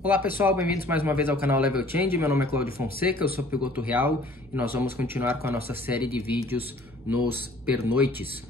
Olá pessoal, bem-vindos mais uma vez ao canal Level Change. Meu nome é Claudio Fonseca, eu sou piloto real e nós vamos continuar com a nossa série de vídeos nos pernoites.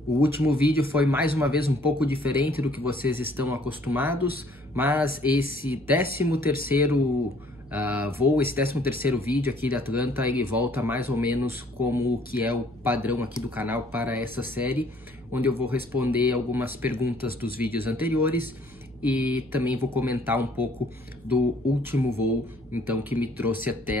O último vídeo foi mais uma vez um pouco diferente do que vocês estão acostumados, mas esse 13 terceiro uh, voo, esse 13 terceiro vídeo aqui de Atlanta, ele volta mais ou menos como o que é o padrão aqui do canal para essa série, onde eu vou responder algumas perguntas dos vídeos anteriores e também vou comentar um pouco do último voo, então que me trouxe até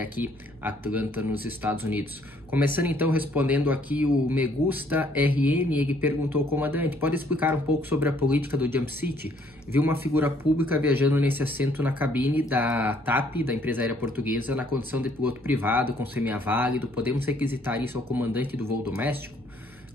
aqui Atlanta nos Estados Unidos. Começando então respondendo aqui o Megusta RN, ele perguntou comandante, pode explicar um pouco sobre a política do Jump City? Vi uma figura pública viajando nesse assento na cabine da TAP, da empresa aérea portuguesa, na condição de piloto privado com semiaválido. Podemos requisitar isso ao comandante do voo doméstico?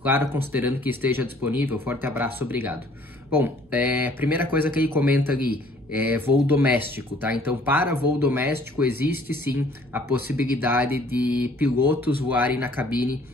Claro, considerando que esteja disponível. Forte abraço, obrigado. Bom, é, primeira coisa que ele comenta ali é voo doméstico, tá? Então, para voo doméstico existe sim a possibilidade de pilotos voarem na cabine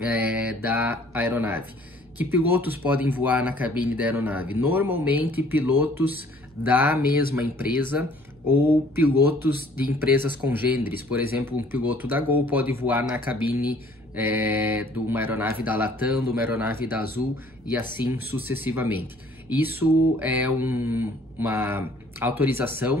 é, da aeronave. Que pilotos podem voar na cabine da aeronave? Normalmente pilotos da mesma empresa ou pilotos de empresas congêneres. Por exemplo, um piloto da Gol pode voar na cabine é, de uma aeronave da Latam, de uma aeronave da Azul e assim sucessivamente. Isso é um, uma autorização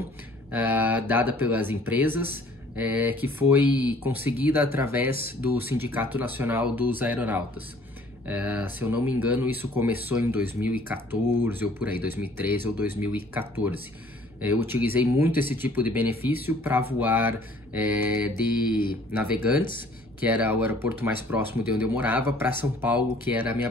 uh, dada pelas empresas é, que foi conseguida através do Sindicato Nacional dos Aeronautas. É, se eu não me engano, isso começou em 2014 ou por aí, 2013 ou 2014. É, eu utilizei muito esse tipo de benefício para voar é, de navegantes que era o aeroporto mais próximo de onde eu morava, para São Paulo, que era a minha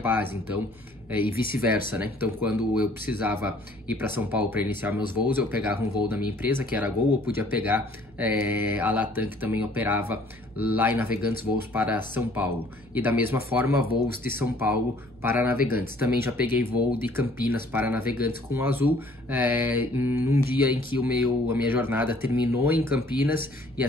base. Então, é, e vice-versa, né? Então, quando eu precisava ir para São Paulo para iniciar meus voos, eu pegava um voo da minha empresa, que era a Gol, ou podia pegar é, a Latam, que também operava lá em Navegantes voos para São Paulo. E da mesma forma, voos de São Paulo para Navegantes. Também já peguei voo de Campinas para Navegantes com o Azul, é, num dia em que o meu, a minha jornada terminou em Campinas e a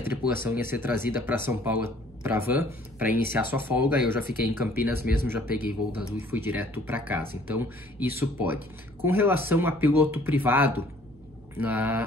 tripulação ia ser trazida para São Paulo para van para iniciar sua folga. Eu já fiquei em Campinas mesmo, já peguei voo da Azul e fui direto para casa. Então, isso pode. Com relação a piloto privado,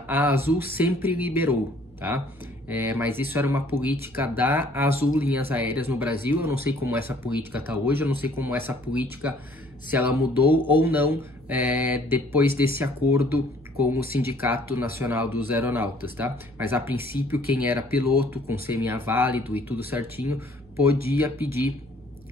a Azul sempre liberou, tá? É, mas isso era uma política da Azul Linhas Aéreas no Brasil. Eu não sei como essa política está hoje, eu não sei como essa política, se ela mudou ou não é, depois desse acordo com o Sindicato Nacional dos Aeronautas, tá? Mas a princípio, quem era piloto com CMA válido e tudo certinho, podia pedir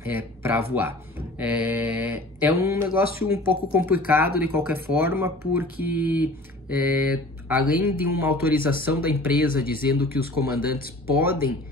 é, para voar. É, é, um negócio um pouco complicado de qualquer forma, porque é, além de uma autorização da empresa dizendo que os comandantes podem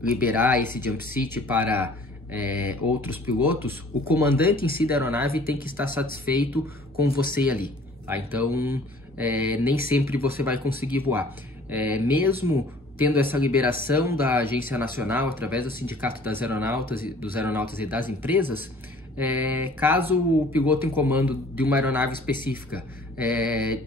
liberar esse jump seat para é, outros pilotos, o comandante em si da aeronave tem que estar satisfeito com você ali. Tá? Então, é, nem sempre você vai conseguir voar. É, mesmo tendo essa liberação da agência nacional através do sindicato das aeronautas, dos aeronautas e das empresas, é, caso o piloto em comando de uma aeronave específica é,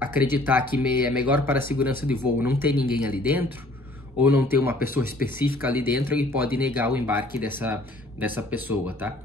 acreditar que é melhor para a segurança de voo não ter ninguém ali dentro ou não ter uma pessoa específica ali dentro, ele pode negar o embarque dessa, dessa pessoa, tá?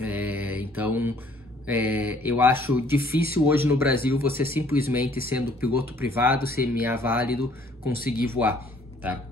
É, então é, eu acho difícil hoje no Brasil você simplesmente sendo piloto privado, CMA válido, conseguir voar, tá?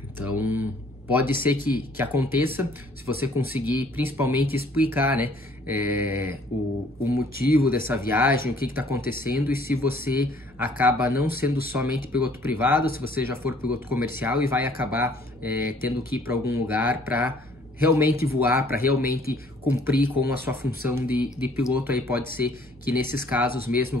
Então, pode ser que, que aconteça se você conseguir principalmente explicar, né? É, o, o motivo dessa viagem, o que está acontecendo e se você acaba não sendo somente piloto privado, se você já for piloto comercial e vai acabar é, tendo que ir para algum lugar para realmente voar, para realmente cumprir com a sua função de, de piloto aí pode ser que nesses casos mesmo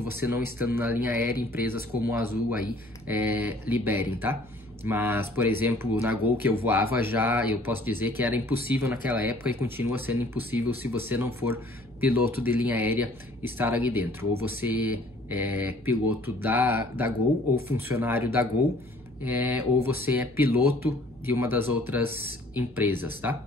você não estando na linha aérea empresas como a Azul aí é, liberem tá? Mas por exemplo na Gol que eu voava já eu posso dizer que era impossível naquela época e continua sendo impossível se você não for piloto de linha aérea estar ali dentro. Ou você é piloto da, da Gol ou funcionário da Gol é, ou você é piloto de uma das outras empresas tá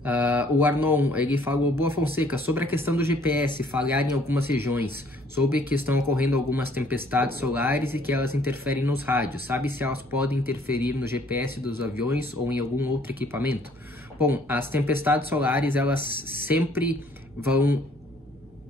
Uh, o Arnon, ele falou, Boa Fonseca, sobre a questão do GPS falhar em algumas regiões, soube que estão ocorrendo algumas tempestades solares e que elas interferem nos rádios. Sabe se elas podem interferir no GPS dos aviões ou em algum outro equipamento? Bom, as tempestades solares, elas sempre vão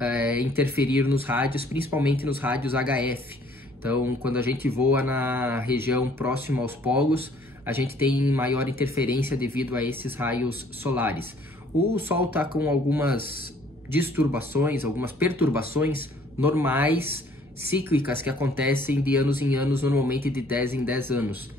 é, interferir nos rádios, principalmente nos rádios HF, Então, quando a gente voa na região próxima aos polos, a gente tem maior interferência devido a esses raios solares. O Sol está com algumas disturbações, algumas perturbações normais, cíclicas, que acontecem de anos em anos, normalmente de 10 em 10 anos.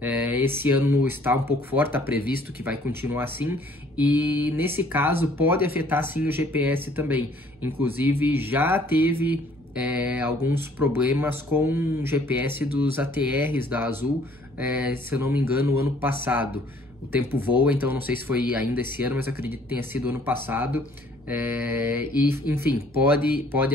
É, esse ano está um pouco forte, está previsto que vai continuar assim, e nesse caso pode afetar sim o GPS também. Inclusive já teve é, alguns problemas com o GPS dos ATRs da Azul, é, se eu não me engano, o ano passado. O tempo voa, então não sei se foi ainda esse ano, mas acredito que tenha sido ano passado. É, e enfim, pode, pode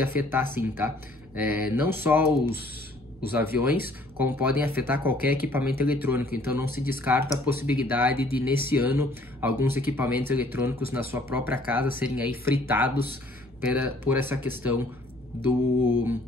afetar sim, tá? É, não só os, os aviões, como podem afetar qualquer equipamento eletrônico. Então não se descarta a possibilidade de nesse ano alguns equipamentos eletrônicos na sua própria casa serem aí fritados pela, por essa questão do,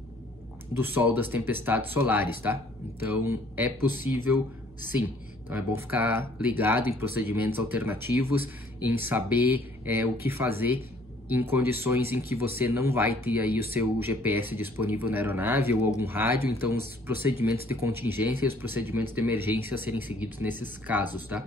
do sol das tempestades solares, tá? Então é possível sim. Então é bom ficar ligado em procedimentos alternativos, em saber é, o que fazer em condições em que você não vai ter aí o seu GPS disponível na aeronave ou algum rádio, então os procedimentos de contingência e os procedimentos de emergência serem seguidos nesses casos, tá?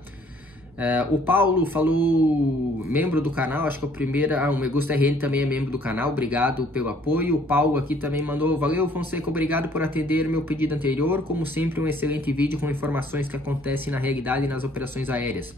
Uh, o Paulo falou, membro do canal, acho que é o primeiro, ah, o Me Gusta RN também é membro do canal, obrigado pelo apoio. O Paulo aqui também mandou, valeu Fonseca, obrigado por atender meu pedido anterior, como sempre um excelente vídeo com informações que acontecem na realidade e nas operações aéreas.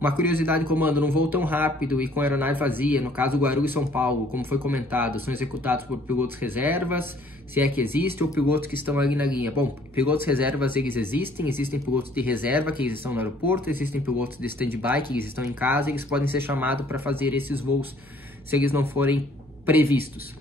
Uma curiosidade, comando, não voo tão rápido e com aeronave vazia, no caso Guarulhos e São Paulo, como foi comentado, são executados por pilotos reservas, se é que existe, ou pilotos que estão ali na linha. Bom, pilotos reservas eles existem, existem pilotos de reserva que eles estão no aeroporto, existem pilotos de stand-by que eles estão em casa, eles podem ser chamados para fazer esses voos se eles não forem previstos.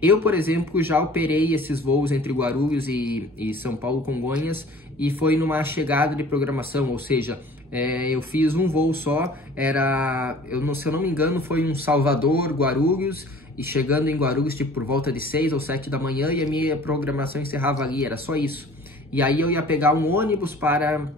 Eu, por exemplo, já operei esses voos entre Guarulhos e, e São Paulo Congonhas e foi numa chegada de programação, ou seja, é, eu fiz um voo só, era, eu não, se eu não me engano, foi um Salvador, Guarulhos, e chegando em Guarulhos tipo por volta de 6 ou 7 da manhã e a minha programação encerrava ali, era só isso. E aí eu ia pegar um ônibus para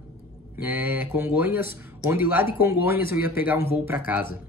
é, Congonhas, onde lá de Congonhas eu ia pegar um voo para casa.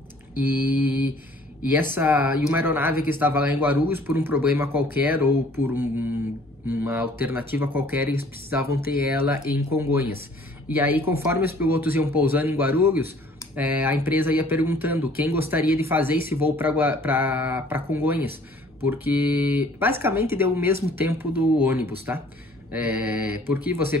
E, e essa e uma aeronave que estava lá em Guarulhos por um problema qualquer ou por um, uma alternativa qualquer, eles precisavam ter ela em Congonhas. E aí, conforme os pilotos iam pousando em Guarulhos, é, a empresa ia perguntando quem gostaria de fazer esse voo para Congonhas, porque basicamente deu o mesmo tempo do ônibus, tá? É, porque você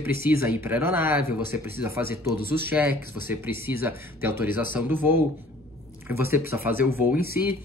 precisa ir para a aeronave, você precisa fazer todos os cheques, você precisa ter autorização do voo, você precisa fazer o voo em si,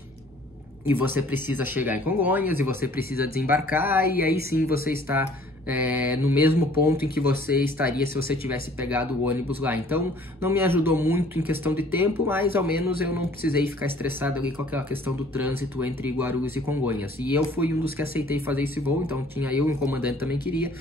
e você precisa chegar em Congonhas, e você precisa desembarcar, e aí sim você está é, no mesmo ponto em que você estaria se você tivesse pegado o ônibus lá. Então, não me ajudou muito em questão de tempo, mas ao menos eu não precisei ficar estressado ali com aquela questão do trânsito entre Guarulhos e Congonhas. E eu fui um dos que aceitei fazer esse voo, então tinha eu e o comandante também queria.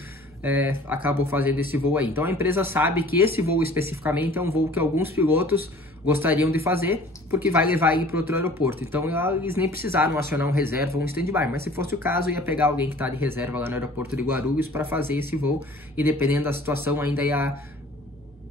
É, acabou fazendo esse voo aí. Então a empresa sabe que esse voo especificamente é um voo que alguns pilotos gostariam de fazer, porque vai levar aí para outro aeroporto. Então eles nem precisaram acionar um reserva ou um stand-by, mas se fosse o caso, ia pegar alguém que está de reserva lá no aeroporto de Guarulhos para fazer esse voo e dependendo da situação ainda ia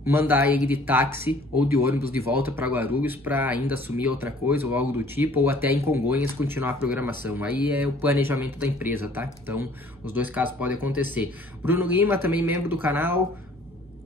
mandar ele de táxi ou de ônibus de volta para Guarulhos para ainda assumir outra coisa ou algo do tipo, ou até em Congonhas continuar a programação. Aí é o planejamento da empresa, tá? Então, os dois casos podem acontecer. Bruno Lima, também membro do canal,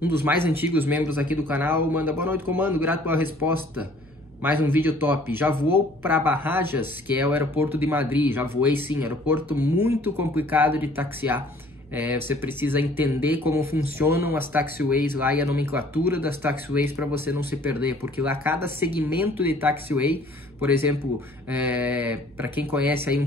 um dos mais antigos membros aqui do canal, manda boa noite, comando, grato pela resposta. Mais um vídeo top. Já voou para Barrajas, que é o aeroporto de Madrid. Já voei sim, aeroporto muito complicado de taxiar. É, você precisa entender como funcionam as taxiways lá e a nomenclatura das taxiways para você não se perder, porque lá cada segmento de taxiway, por exemplo, é, para quem conhece aí um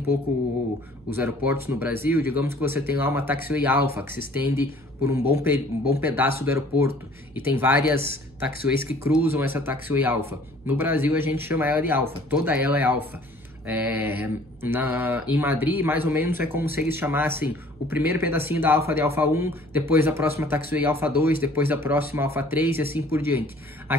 pouco os aeroportos no Brasil, digamos que você tem lá uma taxiway alfa que se estende por um bom, um bom pedaço do aeroporto e tem várias taxiways que cruzam essa taxiway alfa. No Brasil a gente chama ela de alfa, toda ela é alfa. É, na, em Madrid, mais ou menos, é como se eles chamassem o primeiro pedacinho da alfa de alfa 1, depois da próxima taxiway alfa 2, depois da próxima alfa 3 e assim por diante. A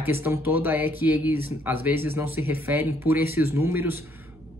questão toda é que eles às vezes não se referem por esses números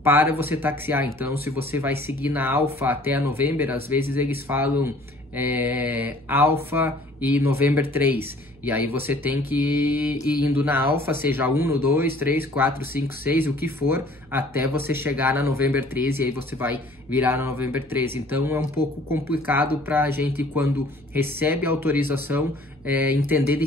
para você taxiar. Então, se você vai seguir na alfa até a novembro, às vezes eles falam é, Alpha e November 3. E aí você tem que ir indo na Alpha, seja 1, 2, 3, 4, 5, 6, o que for, até você chegar na November 13 e aí você vai virar na November 13. Então é um pouco complicado para a gente, quando recebe autorização, é, entender de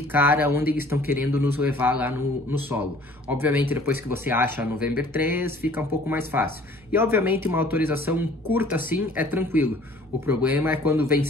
cara onde eles estão querendo nos levar lá no, no solo. Obviamente, depois que você acha November 3, fica um pouco mais fácil. E obviamente, uma autorização curta assim é tranquilo. O problema é quando vem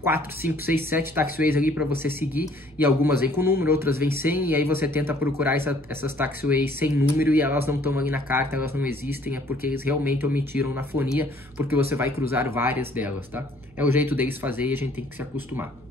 4, 5, 6, 7 taxiways ali para você seguir e algumas vêm com número, outras vêm sem e aí você tenta procurar essa, essas taxiways sem número e elas não estão ali na carta, elas não existem, é porque eles realmente omitiram na fonia, porque você vai cruzar várias delas, tá? É o jeito deles fazer e a gente tem que se acostumar.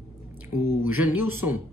O Janilson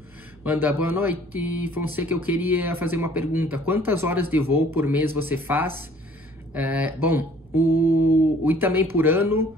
manda boa noite, Fonseca, eu queria fazer uma pergunta, quantas horas de voo por mês você faz? É, bom, o, e também por ano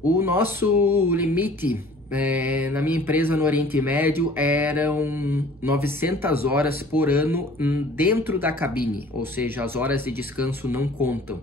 o nosso limite é, na minha empresa no Oriente Médio eram 900 horas por ano dentro da cabine, ou seja, as horas de descanso não contam.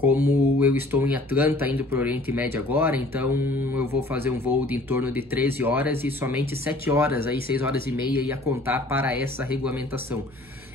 Como eu estou em Atlanta indo para o Oriente Médio agora, então eu vou fazer um voo de em torno de 13 horas e somente 7 horas, aí 6 horas e meia ia contar para essa regulamentação.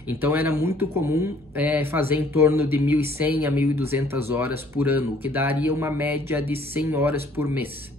Então era muito comum é, fazer em torno de 1.100 a 1.200 horas por ano, o que daria uma média de 100 horas por mês.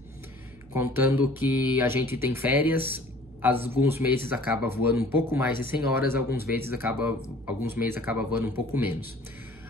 Contando que a gente tem férias, alguns meses acaba voando um pouco mais de 100 horas, alguns meses acaba, alguns meses acaba voando um pouco menos.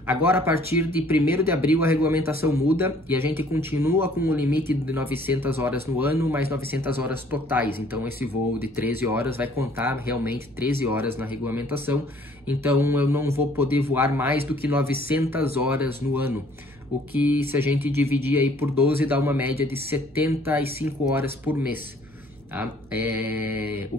Agora, a partir de 1 de abril, a regulamentação muda e a gente continua com o limite de 900 horas no ano, mais 900 horas totais. Então, esse voo de 13 horas vai contar realmente 13 horas na regulamentação. Então, eu não vou poder voar mais do que 900 horas no ano. O que, se a gente dividir aí por 12, dá uma média de 75 horas por mês. Tá? É, o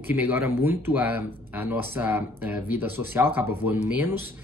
que melhora muito a, a nossa a eh, vida social, acaba voando menos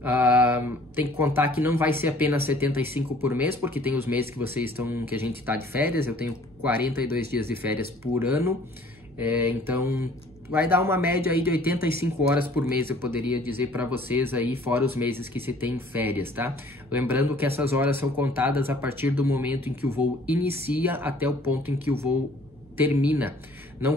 Uh, tem que contar que não vai ser apenas 75 por mês, porque tem os meses que vocês estão, que a gente está de férias. Eu tenho 42 dias de férias por ano, é, então vai dar uma média aí de 85 horas por mês, eu poderia dizer para vocês aí, fora os meses que se tem férias, tá? Lembrando que essas horas são contadas a partir do momento em que o voo inicia até o ponto em que o voo termina não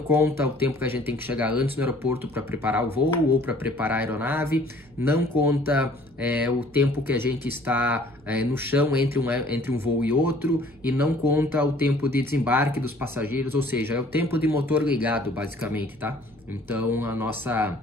conta o tempo que a gente tem que chegar antes no aeroporto para preparar o voo ou para preparar a aeronave, não conta é, o tempo que a gente está é, no chão entre um, entre um voo e outro, e não conta o tempo de desembarque dos passageiros, ou seja, é o tempo de motor ligado, basicamente, tá? Então, a nossa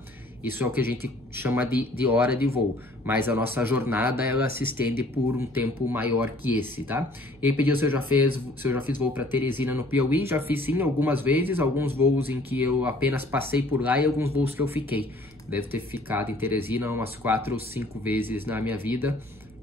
isso é o que a gente chama de, de hora de voo, mas a nossa jornada ela se estende por um tempo maior que esse, tá? Ele pediu se eu já fez, se eu já fiz voo para Teresina no Piauí, já fiz sim algumas vezes, alguns voos em que eu apenas passei por lá e alguns voos que eu fiquei. Deve ter ficado em Teresina umas quatro ou cinco vezes na minha vida.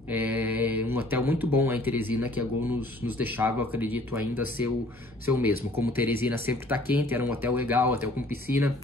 É um hotel muito bom lá em Teresina que a Gol nos, nos deixava, eu acredito ainda ser o, ser o mesmo. Como Teresina sempre está quente, era um hotel legal, hotel com piscina,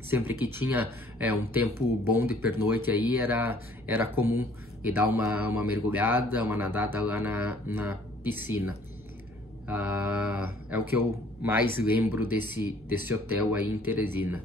sempre que tinha é, um tempo bom de pernoite aí, era, era comum e dar uma, uma mergulhada, uma nadada lá na, na piscina. Ah, é o que eu mais lembro desse, desse hotel aí em Teresina.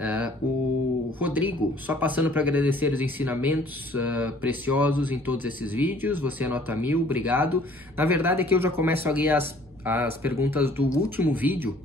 Uh, o Rodrigo, só passando para agradecer os ensinamentos uh, preciosos em todos esses vídeos, você anota mil, obrigado. Na verdade é que eu já começo a ler as, as perguntas do último vídeo,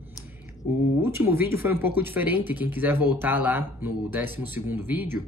o último vídeo foi um pouco diferente, quem quiser voltar lá no 12 vídeo,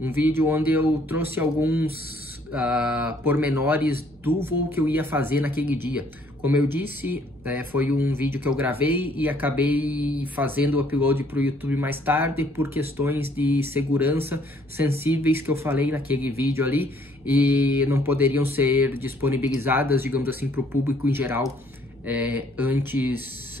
um vídeo onde eu trouxe alguns uh, pormenores do voo que eu ia fazer naquele dia. Como eu disse, é, foi um vídeo que eu gravei e acabei fazendo o upload para o YouTube mais tarde por questões de segurança sensíveis que eu falei naquele vídeo ali e não poderiam ser disponibilizadas, digamos assim, para o público em geral é, antes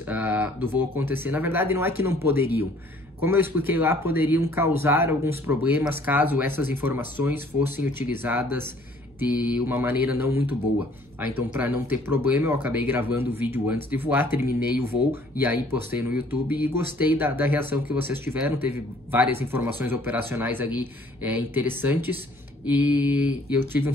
uh, do voo acontecer. Na verdade, não é que não poderiam. Como eu expliquei lá, poderiam causar alguns problemas caso essas informações fossem utilizadas de uma maneira não muito boa. Ah, então, para não ter problema, eu acabei gravando o vídeo antes de voar, terminei o voo e aí postei no YouTube e gostei da, da reação que vocês tiveram. Teve várias informações operacionais ali é, interessantes e eu tive um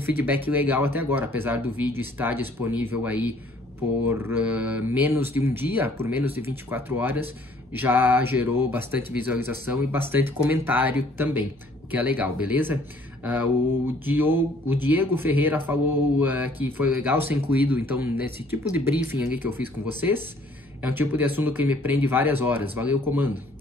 feedback legal até agora, apesar do vídeo estar disponível aí por uh, menos de um dia, por menos de 24 horas, já gerou bastante visualização e bastante comentário também, o que é legal, beleza? Uh, o, Diogo, o Diego Ferreira falou uh, que foi legal ser incluído então nesse tipo de briefing ali que eu fiz com vocês. é um tipo de assunto que me prende várias horas. Valeu, comando.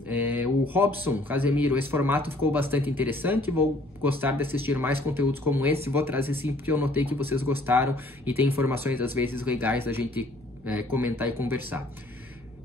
É, o Robson, Casemiro, esse formato ficou bastante interessante. Vou gostar de assistir mais conteúdos como esse. Vou trazer sim, porque eu notei que vocês gostaram e tem informações às vezes legais da gente é, comentar e conversar.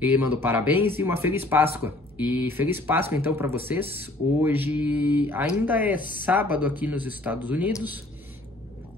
Ele mandou parabéns e uma feliz Páscoa. E feliz Páscoa então para vocês. Hoje ainda é sábado aqui nos Estados Unidos.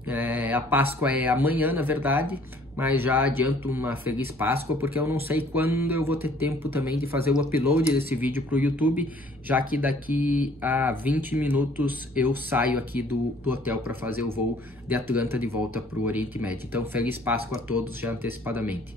É, a Páscoa é amanhã, na verdade mas já adianto uma feliz Páscoa, porque eu não sei quando eu vou ter tempo também de fazer o upload desse vídeo para o YouTube, já que daqui a 20 minutos eu saio aqui do, do hotel para fazer o voo de Atlanta de volta para o Oriente Médio. Então, feliz Páscoa a todos já antecipadamente.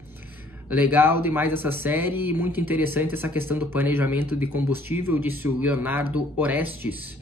Legal demais essa série e muito interessante essa questão do planejamento de combustível, disse o Leonardo Orestes.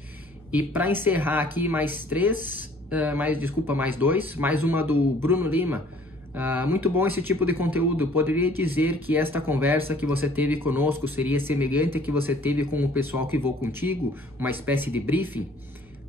E para encerrar aqui, mais três, uh, mais desculpa, mais dois, mais uma do Bruno Lima ah, muito bom esse tipo de conteúdo. Poderia dizer que esta conversa que você teve conosco seria semelhante à que você teve com o pessoal que voou contigo, uma espécie de briefing?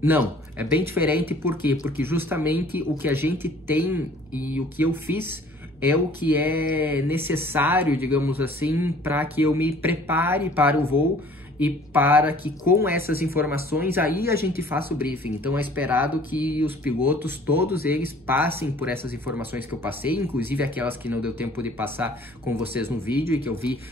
Não, é bem diferente, por quê? Porque justamente o que a gente tem e o que eu fiz é o que é necessário, digamos assim, para que eu me prepare para o voo e para que com essas informações aí a gente faça o briefing. Então é esperado que os pilotos, todos eles, passem por essas informações que eu passei, inclusive aquelas que não deu tempo de passar com vocês no vídeo e que eu vi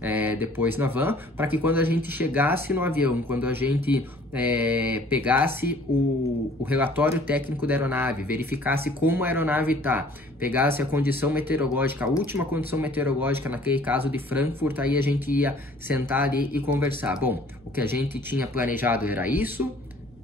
é, depois na van, para que quando a gente chegasse no avião, quando a gente é, pegasse o, o, relatório técnico da aeronave, verificasse como a aeronave está, pegasse a condição meteorológica, a última condição meteorológica, naquele caso de Frankfurt, aí a gente ia sentar ali e conversar. Bom, o que a gente tinha planejado era isso,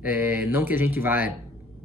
é, não que a gente vai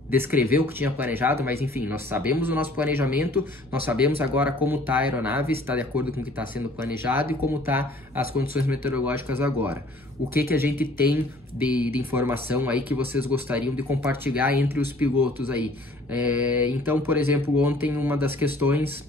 descrever o que tinha planejado, mas enfim, nós sabemos o nosso planejamento, nós sabemos agora como está a aeronave, está de acordo com o que está sendo planejado e como está as condições meteorológicas agora. O que, que a gente tem de, de informação aí que vocês gostariam de compartilhar entre os pilotos aí? É, então, por exemplo, ontem uma das questões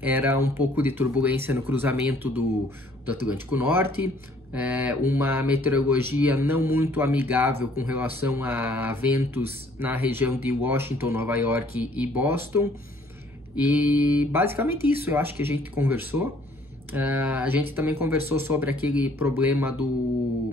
era um pouco de turbulência no cruzamento do, do Atlântico Norte, é, uma meteorologia não muito amigável com relação a ventos na região de Washington, Nova York e Boston. E basicamente isso eu acho que a gente conversou. Uh, a gente também conversou sobre aquele problema do,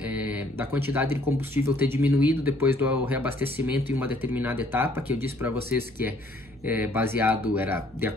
é, da quantidade de combustível ter diminuído depois do reabastecimento em uma determinada etapa, que eu disse para vocês que é, é baseado, era de,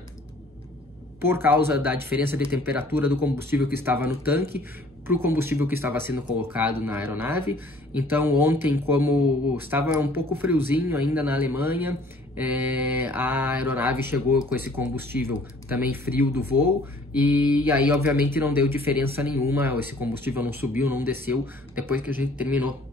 por causa da diferença de temperatura do combustível que estava no tanque para o combustível que estava sendo colocado na aeronave. Então, ontem, como estava um pouco friozinho ainda na Alemanha, é, a aeronave chegou com esse combustível também frio do voo e aí, obviamente, não deu diferença nenhuma. Esse combustível não subiu, não desceu depois que a gente terminou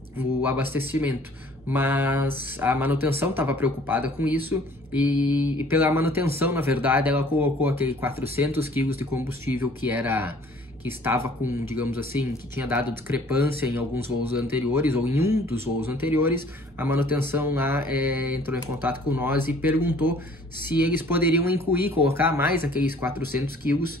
o abastecimento. Mas a manutenção estava preocupada com isso e, e, pela manutenção, na verdade, ela colocou aquele 400 quilos de combustível que era que estava com, digamos assim, que tinha dado discrepância em alguns voos anteriores ou em um dos voos anteriores, a manutenção lá é, entrou em contato com nós e perguntou se eles poderiam incluir, colocar mais aqueles 400 quilos,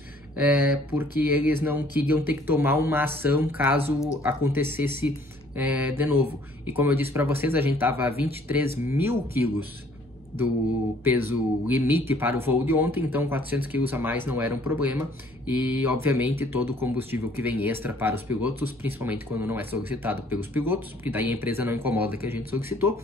é, porque eles não queriam ter que tomar uma ação caso acontecesse é, de novo. E como eu disse para vocês, a gente estava a 23 mil quilos do peso limite para o voo de ontem, então 400 quilos a mais não era um problema. E obviamente todo o combustível que vem extra para os pilotos, principalmente quando não é solicitado pelos pilotos, porque daí a empresa não incomoda que a gente solicitou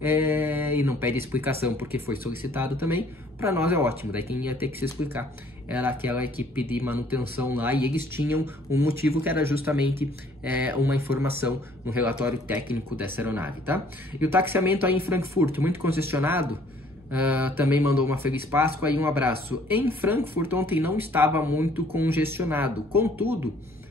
é, e não pede explicação porque foi solicitado também, para nós é ótimo, daí quem ia ter que se explicar era aquela equipe de manutenção lá e eles tinham um motivo que era justamente é, uma informação no relatório técnico dessa aeronave, tá? E o taxiamento aí em Frankfurt, muito congestionado, uh, também mandou uma feliz Páscoa e um abraço. Em Frankfurt ontem não estava muito congestionado, contudo,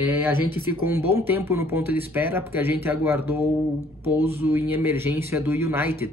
é, a gente ficou um bom tempo no ponto de espera porque a gente aguardou o pouso em emergência do United.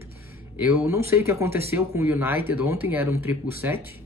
Eu não sei o que aconteceu com o United ontem, era um 777,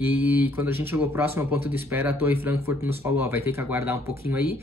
e quando a gente chegou próximo ao ponto de espera, a Torre Frankfurt nos falou: ó, vai ter que aguardar um pouquinho aí,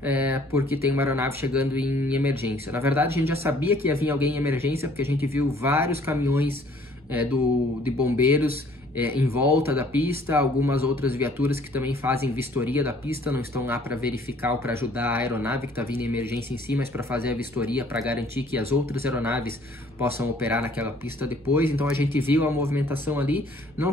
é, porque tem uma aeronave chegando em emergência. Na verdade, a gente já sabia que ia vir alguém em emergência, porque a gente viu vários caminhões é, do, de bombeiros é, em volta da pista, algumas outras viaturas que também fazem vistoria da pista, não estão lá para verificar ou para ajudar a aeronave que está vindo em emergência em si, mas para fazer a vistoria, para garantir que as outras aeronaves possam operar naquela pista depois. Então a gente viu a movimentação ali, não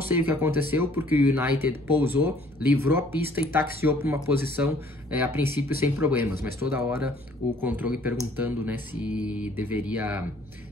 sei o que aconteceu, porque o United pousou, livrou a pista e taxiou para uma posição é, a princípio sem problemas, mas toda hora o controle perguntando né, se deveria,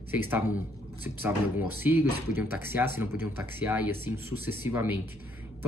se eles estavam se precisavam de algum auxílio, se podiam taxiar, se não podiam taxiar e assim sucessivamente.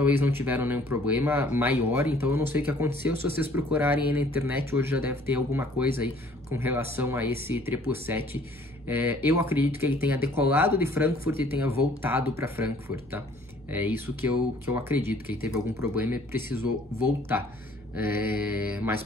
Eles não tiveram nenhum problema maior, então eu não sei o que aconteceu. Se vocês procurarem aí na internet, hoje já deve ter alguma coisa aí com relação a esse 777. É, eu acredito que ele tenha decolado de Frankfurt e tenha voltado para Frankfurt, tá? É isso que eu, que eu acredito, que ele teve algum problema e precisou voltar. É, mas,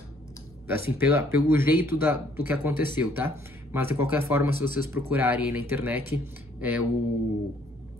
assim, pela, pelo jeito da, do que aconteceu, tá? Mas de qualquer forma, se vocês procurarem aí na internet é, o,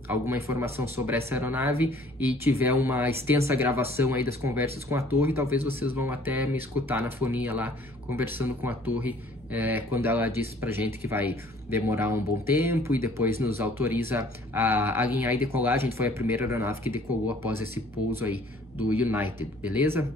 alguma informação sobre essa aeronave e tiver uma extensa gravação aí das conversas com a torre, talvez vocês vão até me escutar na fonia lá, conversando com a torre, é, quando ela disse pra gente que vai demorar um bom tempo e depois nos autoriza a alinhar e decolar. A gente foi a primeira aeronave que decolou após esse pouso aí do United, beleza?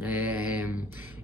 É...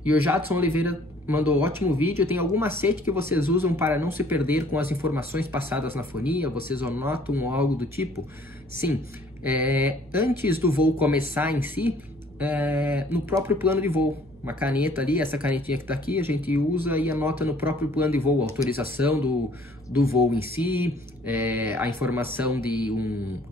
E o Jadson Oliveira mandou ótimo vídeo. Tem algum macete que vocês usam para não se perder com as informações passadas na fonia? Vocês anotam algo do tipo? Sim. É, antes do voo começar em si, é, no próprio plano de voo, uma caneta ali, essa canetinha que está aqui, a gente usa e anota no próprio plano de voo, autorização do, do voo em si, é, a informação de um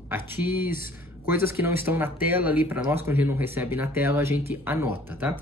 ATIS, coisas que não estão na tela ali para nós, quando a gente não recebe na tela, a gente anota, tá?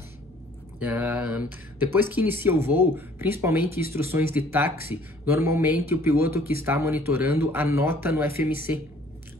Depois que inicia o voo, principalmente instruções de táxi, normalmente o piloto que está monitorando anota no FMC.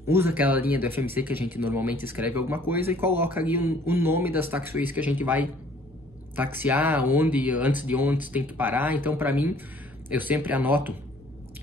Usa aquela linha do FMC que a gente normalmente escreve alguma coisa e coloca ali o, o nome das taxiways que a gente vai taxiar, onde, antes de onde tem que parar. Então, para mim, eu sempre anoto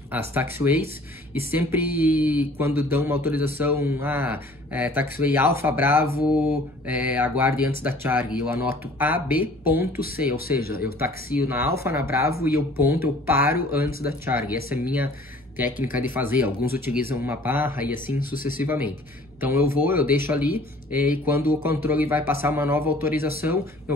as taxiways e sempre quando dão uma autorização, ah, é, Alfa Bravo, é, aguarde antes da Charlie, eu anoto A, B, ponto C, ou seja, eu taxio na Alfa, na Bravo e eu ponto, eu paro antes da Charlie. Essa é a minha técnica de fazer. Alguns utilizam uma barra e assim sucessivamente. Então eu vou, eu deixo ali e quando o controle vai passar uma nova autorização, eu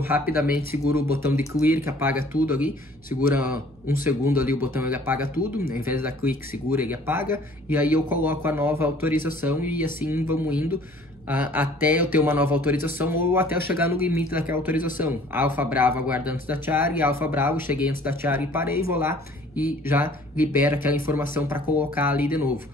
rapidamente seguro o botão de clear que apaga tudo ali, segura um segundo ali o botão ele apaga tudo, né? ao invés da click segura ele apaga e aí eu coloco a nova autorização e assim vamos indo até eu ter uma nova autorização ou até eu chegar no limite daquela autorização. Alfa Bravo aguarda antes da char e Alfa Bravo cheguei antes da char e parei, vou lá e já libera aquela informação para colocar ali de novo.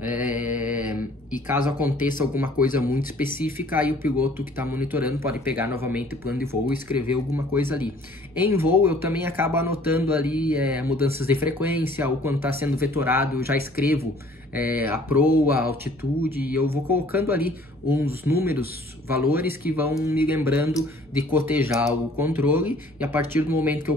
É, e caso aconteça alguma coisa muito específica, aí o piloto que está monitorando pode pegar novamente o plano de voo e escrever alguma coisa ali. Em voo, eu também acabo anotando ali é, mudanças de frequência, ou quando está sendo vetorado, eu já escrevo é, a proa, a altitude, e eu vou colocando ali uns números, valores que vão me lembrando de cotejar o controle, e a partir do momento que eu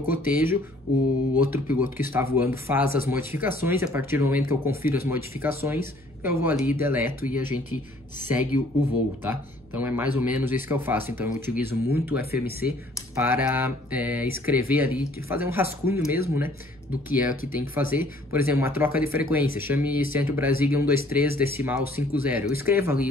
cotejo, o outro piloto que está voando faz as modificações, e a partir do momento que eu confiro as modificações, eu vou ali, deleto e a gente segue o voo, tá? Então é mais ou menos isso que eu faço. Então eu utilizo muito o FMC para é, escrever ali, fazer um rascunho mesmo, né? Do que é que tem que fazer. Por exemplo, uma troca de frequência. Chame Centro Brasília 123 decimal 50. Eu escrevo ali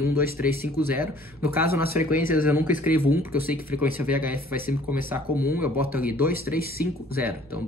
12350. No caso, nas frequências eu nunca escrevo 1, porque eu sei que frequência VHF vai sempre começar comum. Eu boto ali 2350. Então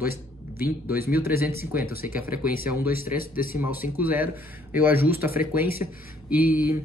2350. Eu sei que a frequência é 123 decimal 50. Eu ajusto a frequência e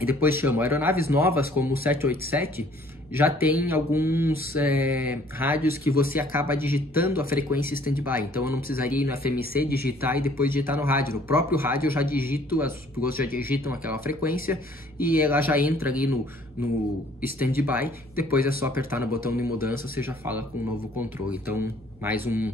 e depois chamo aeronaves novas como o 787 já tem alguns é, rádios que você acaba digitando a frequência standby. Então eu não precisaria ir no FMC, digitar e depois digitar no rádio. No próprio rádio eu já digito, os pilotos já digitam aquela frequência e ela já entra ali no, no standby. Depois é só apertar no botão de mudança, você já fala com um novo controle. Então mais um,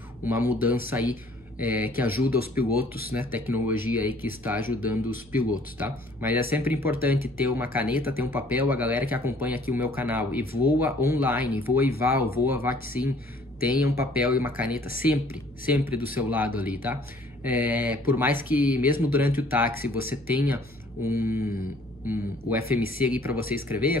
uma mudança aí é, que ajuda os pilotos, né? Tecnologia aí que está ajudando os pilotos, tá? Mas é sempre importante ter uma caneta, ter um papel, a galera que acompanha aqui o meu canal e voa online, voa Ival, voa Vaccine, tenha um papel e uma caneta sempre, sempre do seu lado ali, tá? É, por mais que mesmo durante o táxi você tenha um, um, o FMC ali para você escrever. É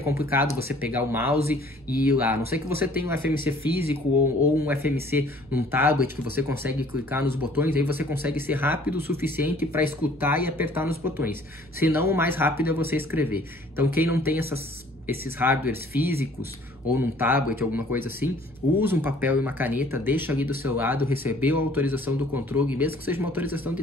complicado você pegar o mouse e ir lá. A não sei que você tenha um FMC físico ou, ou, um FMC num tablet que você consegue clicar nos botões, aí você consegue ser rápido o suficiente para escutar e apertar nos botões. Se não, o mais rápido é você escrever. Então, quem não tem essas, esses hardwares físicos ou num tablet, alguma coisa assim, usa um papel e uma caneta, deixa ali do seu lado, recebeu a autorização do controle, mesmo que seja uma autorização de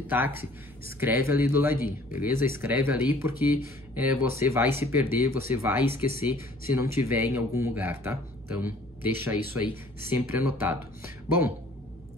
táxi, escreve ali do ladinho, beleza? Escreve ali porque é, você vai se perder, você vai esquecer se não tiver em algum lugar, tá? Então, deixa isso aí sempre anotado. Bom,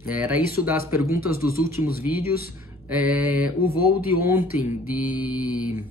era isso das perguntas dos últimos vídeos. É, o voo de ontem de...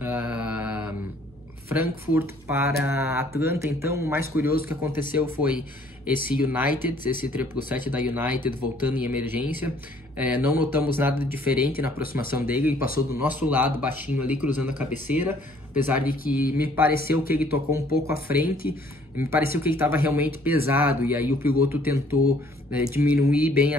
Uh, Frankfurt para Atlanta. Então, o mais curioso que aconteceu foi esse United, esse 777 da United voltando em emergência. É, não notamos nada diferente na aproximação dele, ele passou do nosso lado, baixinho ali, cruzando a cabeceira, apesar de que me pareceu que ele tocou um pouco à frente, me pareceu que ele estava realmente pesado, e aí o piloto tentou é, diminuir bem a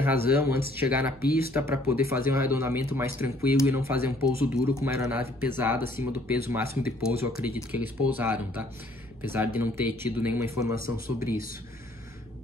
razão antes de chegar na pista para poder fazer um arredondamento mais tranquilo e não fazer um pouso duro com uma aeronave pesada acima do peso máximo de pouso, eu acredito que eles pousaram, tá? Apesar de não ter tido nenhuma informação sobre isso.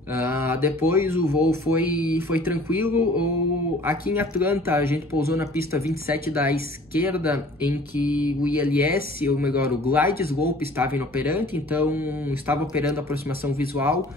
Uh, depois o voo foi, foi tranquilo. O, aqui em Atlanta a gente pousou na pista 27 da esquerda, em que o ILS, ou melhor, o Glide Slope estava inoperante, então estava operando a aproximação visual.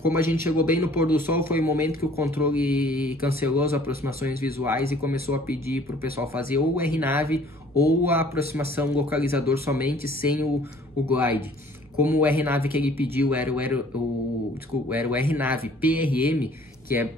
Como a gente chegou bem no pôr do sol, foi o momento que o controle cancelou as aproximações visuais e começou a pedir para o pessoal fazer ou o RNAV ou a aproximação localizador somente sem o, o glide. Como o RNAV que ele pediu era o, era o, desculpa, era o RNAV PRM, que é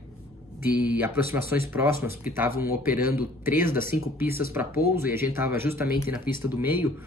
de aproximações próximas, porque estavam operando três das cinco pistas para pouso e a gente estava justamente na pista do meio,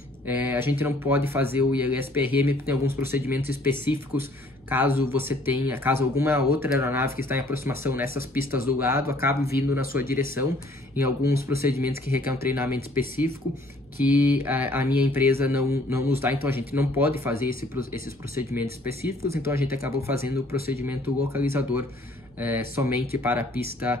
é, a gente não pode fazer o ILS-PRM porque tem alguns procedimentos específicos caso você tenha, caso alguma outra aeronave que está em aproximação nessas pistas do lado acabe vindo na sua direção em alguns procedimentos que requerem um treinamento específico que a, a, minha empresa não, não nos dá, então a gente não pode fazer esse, esses procedimentos específicos, então a gente acabou fazendo o procedimento localizador é, somente para a pista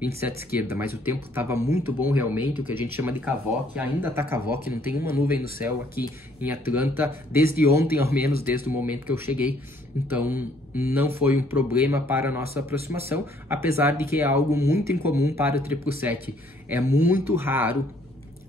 27 esquerda, mas o tempo estava muito bom realmente, o que a gente chama de cavoque, ainda está cavoque, não tem uma nuvem no céu aqui em Atlanta, desde ontem ao menos, desde o momento que eu cheguei, então não foi um problema para a nossa aproximação, apesar de que é algo muito incomum para o 777, é muito raro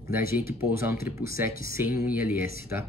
da gente pousar um 777 sem um ILS, tá?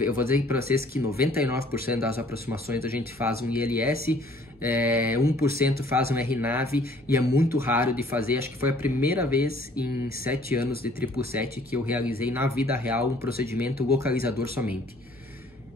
Eu vou dizer para vocês que 99% das aproximações a gente faz um ILS, é, 1% faz um RNAV e é muito raro de fazer. Acho que foi a primeira vez em 7 anos de 777 que eu realizei na vida real um procedimento localizador somente.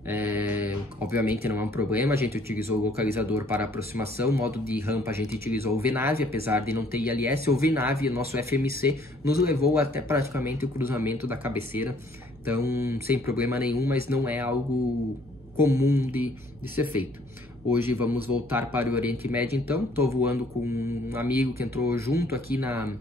É, obviamente não é um problema, a gente utilizou o localizador para aproximação, modo de rampa a gente utilizou o VNAV, apesar de não ter ILS, o VNAV, nosso FMC, nos levou até praticamente o cruzamento da cabeceira, então sem problema nenhum, mas não é algo comum de, de ser feito. Hoje vamos voltar para o Oriente Médio então, estou voando com um amigo que entrou junto aqui na,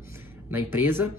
na empresa,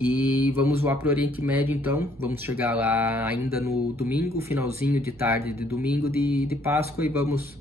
e vamos voar para o Oriente Médio então, vamos chegar lá ainda no domingo, finalzinho de tarde de domingo de, de Páscoa e vamos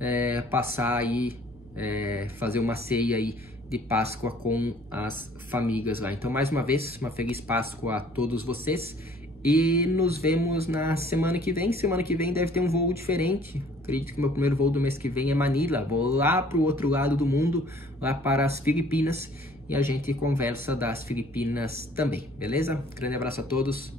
é, passar aí, é, fazer uma ceia aí de Páscoa com as famílias lá. Então mais uma vez, uma feliz Páscoa a todos vocês e nos vemos na semana que vem. Semana que vem deve ter um voo diferente. Acredito que meu primeiro voo do mês que vem é Manila. Vou lá para o outro lado do mundo, lá para as Filipinas e a gente conversa das Filipinas também, beleza? Grande abraço a todos,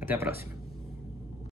até a próxima.